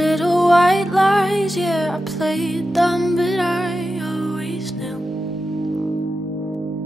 little white lies, yeah, I played dumb, but I always knew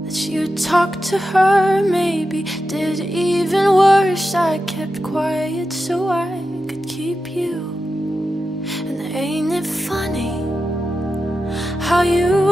that you talked to her, maybe did even worse. I kept quiet so I could keep you, and ain't it funny how you?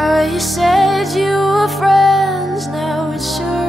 How you said you were friends, now it's sure.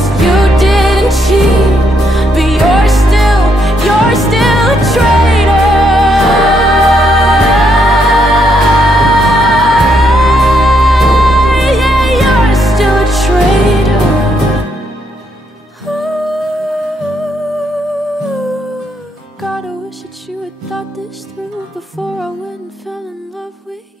thought this through before I went and fell in love with you.